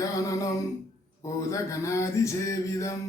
கஜானனம் பூதகணாதிசேவிதம்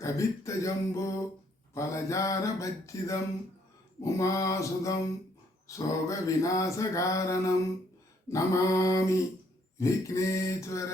கபித்தஜம்போ பலஜாரபச்சிதம் உமாசுதம் சோக விநாசகாரணம் நமாமி விக்னேஸ்வர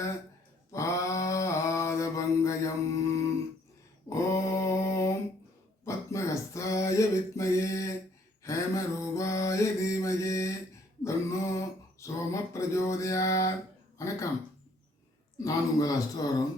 பாதபங்கஜம் ஓம் பத்மஹஸ்தாய வித்மயே ஹேமரூபாய தீமகே தன்னோ சோம பிரஜோதயார் வணக்கம் நான் உங்கள் அஸ்தோரம்.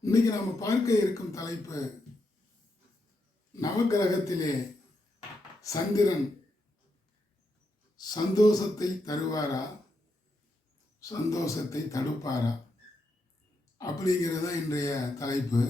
இன்னைக்கு நம்ம பார்க்க இருக்கும் தலைப்பு நவக்கிரகத்திலே சந்திரன் சந்தோஷத்தை தருவாரா? சந்தோஷத்தை தடுப்பாரா? அப்படிங்கிறதா இன்றைய தலைப்பு.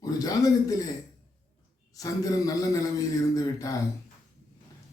ஒரு ஜாதகத்திலே சந்திரன் நல்ல நிலைமையில் இருந்து விட்டால்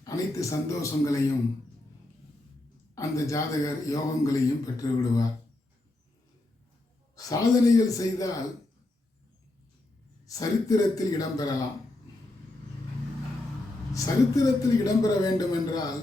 அனைத்து சந்தோஷங்களையும் அந்த ஜாதகர் யோகங்களையும் பெற்று விடுவார் சாதனைகள் செய்தால் சரித்திரத்தில் இடம்பெறலாம் சரித்திரத்தில் இடம்பெற வேண்டும் என்றால்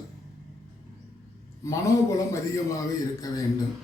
மனோபலம் அதிகமாக இருக்க வேண்டும்.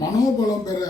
மனோபலம் பெற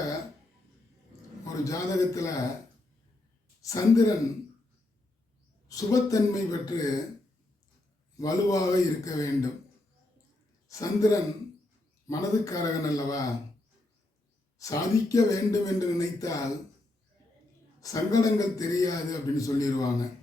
ஒரு ஜாதகத்தில் சந்திரன் சுபத்தன்மை பெற்று வலுவாக இருக்க வேண்டும். சந்திரன் மனதுக்காரகன் அல்லவா? சாதிக்க வேண்டும் என்று நினைத்தால் சங்கடங்கள் தெரியாது அப்படின்னு சொல்லிடுவாங்க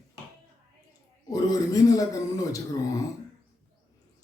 ஒரு ஒரு மீன லக்கணம்னு வச்சுக்கிறோம்.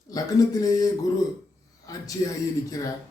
லக்னத்திலேயே குரு ஆட்சியாகி நிற்கிறார்.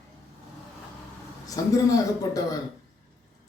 சந்திரனாகப்பட்டவர்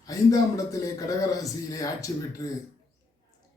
ஐந்தாம் இடத்திலே கடகராசியிலே ஆட்சி பெற்று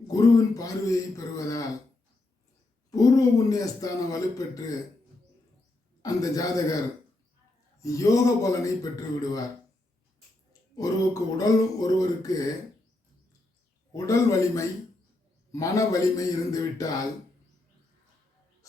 குருவின் பார்வையை பெறுவதால் பூர்வ புண்ணியஸ்தானம் வலுப்பெற்று அந்த ஜாதகர் யோக பலனை பெற்று விடுவார். ஒருவருக்கு உடல் ஒருவருக்கு உடல் வலிமை மன வலிமை இருந்துவிட்டால்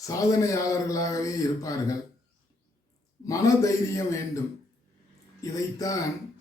சாதனையாளர்களாகவே இருப்பார்கள். மன தைரியம் வேண்டும். இதைத்தான்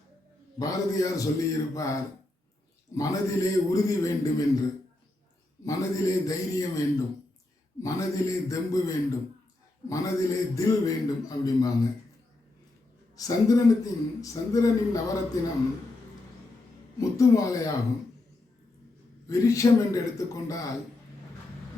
பாரதியார் சொல்லியிருப்பார். மனதிலே உறுதி வேண்டும் என்று. மனதிலே தைரியம் வேண்டும். மனதிலே தெம்பு வேண்டும். மனதிலே தில் வேண்டும் அப்படிம்பாங்க. சந்திரனத்தின் சந்திரனின் நவரத்தினம் முத்து மாலையாகும் விருட்சம் என்று எடுத்துக்கொண்டால்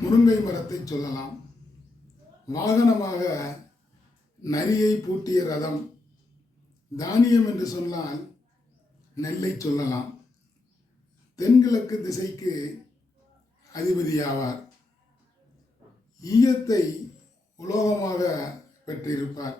முருங்கை மரத்தை சொல்லலாம். வாகனமாக நரியை பூட்டிய ரதம் தானியம் என்று சொன்னால் நெல்லை சொல்லலாம். தென்கிழக்கு திசைக்கு அதிபதியாவார். ஈயத்தை உலோகமாக பெற்றிருப்பார்.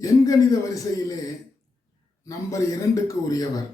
எண்கணித வரிசையிலே நம்பர் இரண்டுக்கு உரியவர்.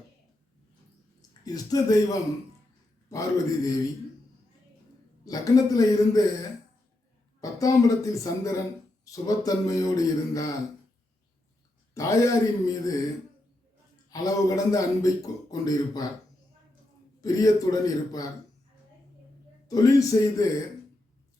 இஷ்ட தெய்வம் பார்வதி தேவி. லக்னத்தில் இருந்து பத்தாம் இடத்தில் சந்திரன் சுபத்தன்மையோடு இருந்தால் தாயாரின் மீது அளவு கடந்த அன்பை கொண்டு இருப்பார் பிரியத்துடன் இருப்பார். தொழில் செய்து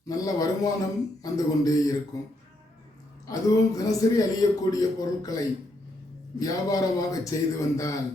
நல்ல வருமானம் வந்து கொண்டே இருக்கும். அதுவும் தினசரி அழியக்கூடிய பொருட்களை வியாபாரமாக செய்து வந்தால்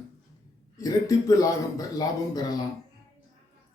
இரட்டிப்பு லாபம் லாபம் பெறலாம்.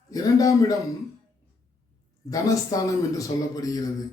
இரண்டாம் இடம் தனஸ்தானம் என்று சொல்லப்படுகிறது.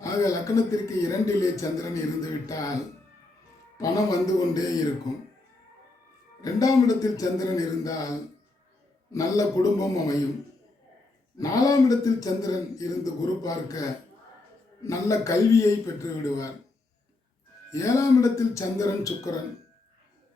ஆக லக்கணத்திற்கு இரண்டிலே சந்திரன் இருந்துவிட்டால் பணம் வந்து கொண்டே இருக்கும். ரெண்டாம் இடத்தில் சந்திரன் இருந்தால் நல்ல குடும்பம் அமையும். நாலாம் இடத்தில் சந்திரன் இருந்து குரு பார்க்க நல்ல கல்வியை பெற்று விடுவார் ஏழாம் இடத்தில் சந்திரன் சுக்கரன்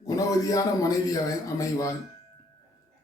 குணவதியான மனைவி அமைவாள்.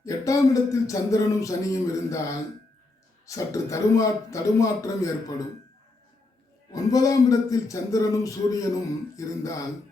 எட்டாம் இடத்தில் சந்திரனும் சனியும் இருந்தால் சற்று தடுமா தடுமாற்றம் ஏற்படும். ஒன்பதாம் இடத்தில் சந்திரனும் சூரியனும் இருந்தால்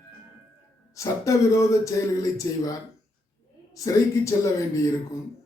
சட்டவிரோத செயல்களை செய்வார். சிறைக்கு செல்ல வேண்டியிருக்கும்.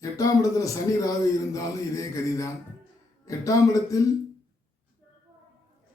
எட்டாம் இடத்துல சனி ராகு இருந்தாலும் இதே கதிதான். எட்டாம் இடத்தில்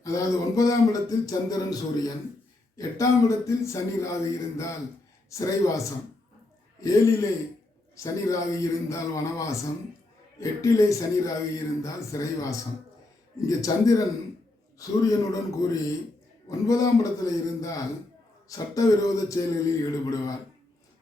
அதாவது ஒன்பதாம் இடத்தில் சந்திரன் சூரியன் எட்டாம் இடத்தில் சனி ராகு இருந்தால் சிறைவாசம் ஏழிலே சனி ராகு இருந்தால் வனவாசம் எட்டிலே சனி ராகு இருந்தால் சிறைவாசம். இங்கே சந்திரன் சூரியனுடன் கூறி ஒன்பதாம் இடத்துல இருந்தால் சட்டவிரோத செயல்களில் ஈடுபடுவார்.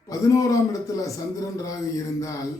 பதினோராம் இடத்துல சந்திரன் ராகு இருந்தால்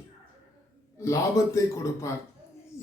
லாபத்தை கொடுப்பார்.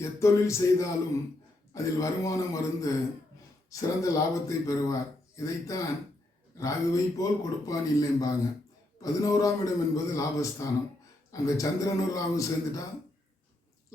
எத்தொழில் செய்தாலும் அதில் வருமானம் மருந்து சிறந்த லாபத்தை பெறுவார். இதைத்தான் ராகுவை போல் கொடுப்பான் இல்லைம்பாங்க. பதினோராம் இடம் என்பது லாபஸ்தானம். அங்கே சந்திரனூர் ராகு சேர்ந்துட்டா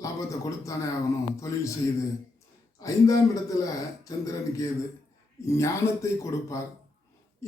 லாபத்தை கொடுத்தானே ஆகணும் தொழில் செய்து. ஐந்தாம் இடத்துல சந்திரன் கேது ஞானத்தை கொடுப்பார்.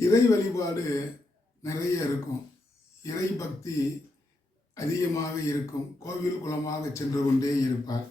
இறை வழிபாடு நிறைய இருக்கும். இறை பக்தி அதிகமாக இருக்கும். கோவில் குலமாக சென்று கொண்டே இருப்பார்.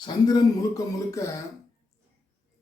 சந்திரன் முழுக்க முழுக்க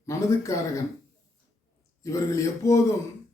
மனதுக்காரகன். இவர்கள் எப்போதும்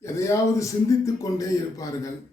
எதையாவது சிந்தித்து கொண்டே இருப்பார்கள்.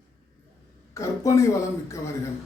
கற்பனை வளம் மிக்கவர்கள்.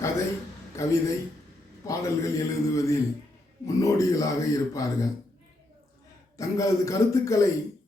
கதை கவிதை பாடல்கள் எழுதுவதில் முன்னோடிகளாக இருப்பார்கள். தங்களது கருத்துக்களை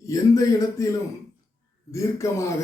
எந்த இடத்திலும் தீர்க்கமாக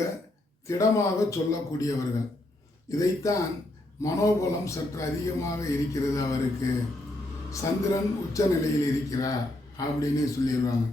திடமாக சொல்லக்கூடியவர்கள். இதைத்தான் மனோபலம் சற்று அதிகமாக இருக்கிறது அவருக்கு. சந்திரன் உச்ச நிலையில் இருக்கிறார் அப்படின்னு சொல்லிடுவாங்க.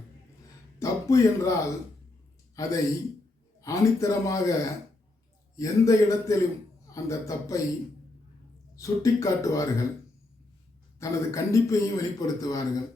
தப்பு என்றால் அதை ஆணித்தரமாக எந்த இடத்திலும் அந்த தப்பை சுட்டிக்காட்டுவார்கள். தனது கண்டிப்பையும் வெளிப்படுத்துவார்கள்.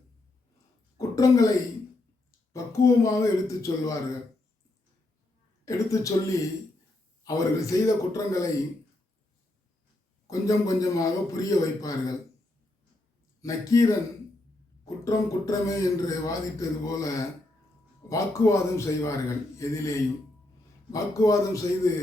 குற்றங்களை பக்குவமாக எடுத்துச் சொல்வார்கள். எடுத்துச் சொல்லி அவர்கள் செய்த குற்றங்களை கொஞ்சம் கொஞ்சமாக புரிய வைப்பார்கள். நக்கீரன் குற்றம் குற்றமே என்று வாதிட்டது போல வாக்குவாதம் செய்வார்கள் எதிலேயும். வாக்குவாதம் செய்து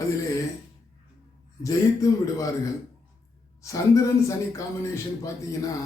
அதிலே ஜெயித்தும் விடுவார்கள். சந்திரன் சனி காம்பினேஷன் பார்த்தீங்கன்னா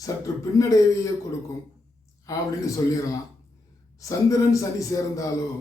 சற்று பின்னடைவையே கொடுக்கும் அப்படின்னு சொல்லிடலாம். சந்திரன் சனி சேர்ந்தாலோ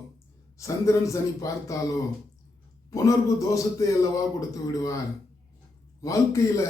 சந்திரன் சனி பார்த்தாலோ புணர்வு தோஷத்தை அல்லவா கொடுத்து விடுவார். வாழ்க்கையில்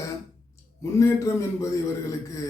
முன்னேற்றம் என்பது இவர்களுக்கு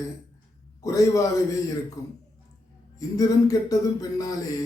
குறைவாகவே இருக்கும். இந்திரன் கெட்டதும் பெண்ணாலே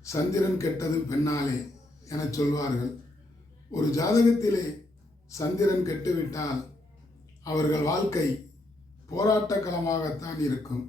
சந்திரன் கெட்டதும் பெண்ணாலே என சொல்வார்கள். ஒரு ஜாதகத்திலே சந்திரன் கெட்டுவிட்டால் அவர்கள் வாழ்க்கை போராட்டக்களமாகத்தான் இருக்கும்.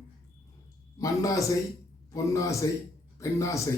மண்ணாசை பொன்னாசை பெண்ணாசை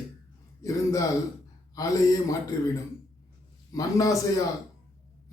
இருந்தால் ஆளையே மாற்றிவிடும். மண்ணாசையால்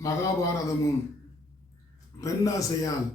மகாபாரதமும் பெண்ணாசையால்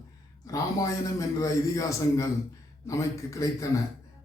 ராமாயணம் என்ற இதிகாசங்கள் நமக்கு கிடைத்தன.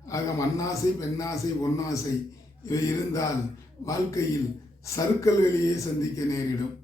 ஆக மண்ணாசை பெண்ணாசை பொன்னாசை இவை இருந்தால் வாழ்க்கையில் சறுக்கல் வெளியே சந்திக்க நேரிடும்.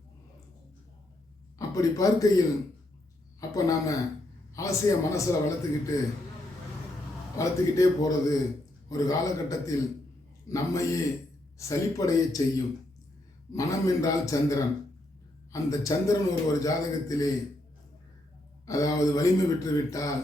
அப்படி பார்க்கையில் அப்போ நாம் ஆசையை மனசில் வளர்த்துக்கிட்டு வளர்த்துக்கிட்டே போகிறது ஒரு காலகட்டத்தில் நம்மையே சலிப்படைய செய்யும். மனம் என்றால் சந்திரன். அந்த சந்திரன் ஒரு ஒரு ஜாதகத்திலே அதாவது வலிமை பெற்றுவிட்டால்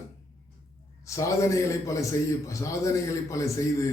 சாதனைகளை பல செய்ய சாதனைகளை பல செய்து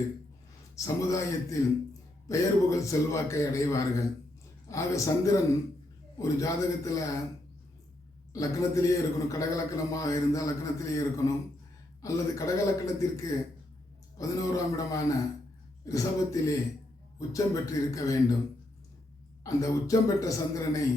சமுதாயத்தில் பெயர் புகழ் செல்வாக்கை அடைவார்கள். ஆக சந்திரன் ஒரு ஜாதகத்தில் லக்னத்திலேயே இருக்கணும். கடகலக்கணமாக இருந்தால் லக்னத்திலேயே இருக்கணும். அல்லது கடகலக்கணத்திற்கு பதினோராம் இடமான ரிஷபத்திலே உச்சம் பெற்று இருக்க வேண்டும். அந்த உச்சம் பெற்ற சந்திரனை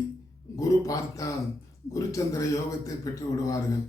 குரு பார்த்தால் குருச்சந்திர யோகத்தை பெற்று விடுவார்கள்.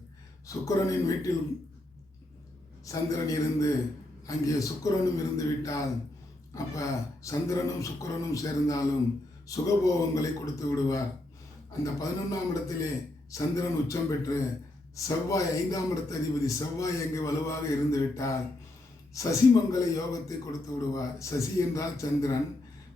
சுக்கிரனின் வீட்டில் சந்திரன் இருந்து அங்கே சுக்கிரனும் இருந்து விட்டால் அப்போ சந்திரனும் சுக்கரனும் சேர்ந்தாலும் சுகபோகங்களை கொடுத்து விடுவார். அந்த பதினொன்றாம் இடத்திலே சந்திரன் உச்சம் பெற்று செவ்வாய் ஐந்தாம் இடத்த அதிபதி செவ்வாய் அங்கே வலுவாக இருந்து விட்டால் சசிமங்கல யோகத்தை கொடுத்து விடுவார். சசி என்றால் சந்திரன்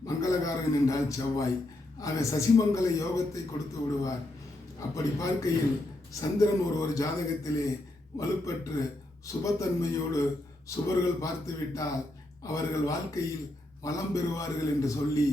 மங்களகாரன் என்றால் செவ்வாய். ஆக சசிமங்கல யோகத்தை கொடுத்து விடுவார். அப்படி பார்க்கையில் சந்திரன் ஒரு ஒரு ஜாதகத்திலே வலுப்பெற்று சுபத்தன்மையோடு சுபர்கள் பார்த்துவிட்டால் அவர்கள் வாழ்க்கையில் வளம் பெறுவார்கள் என்று சொல்லி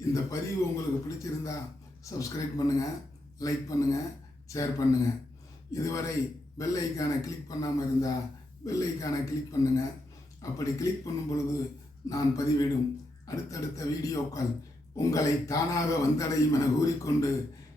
இந்த பதிவு உங்களுக்கு பிடிச்சிருந்தா சப்ஸ்கிரைப் பண்ணுங்கள் லைக் பண்ணுங்கள் ஷேர் பண்ணுங்கள் இதுவரை பெல் ஐக்கானை கிளிக் பண்ணாமல் இருந்தால் பெல் ஐக்கானை கிளிக் பண்ணுங்கள் அப்படி கிளிக் பண்ணும் பொழுது நான் பதிவிடும் அடுத்தடுத்த வீடியோக்கள் உங்களை தானாக வந்தடையும் என கூறிக்கொண்டு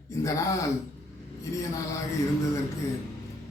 இந்த நாள் இனிய நாளாக இருந்ததற்கு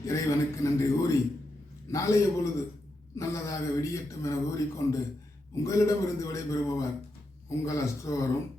இறைவனுக்கு நன்றி கூறி நாளைய பொழுது நல்லதாக விடியட்டும் என கூறிக்கொண்டு உங்களிடமிருந்து விடைபெறுபவர் உங்கள் அஸ்தோவரும்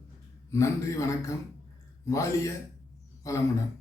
நன்றி வணக்கம். வாலிய வளமுடன்.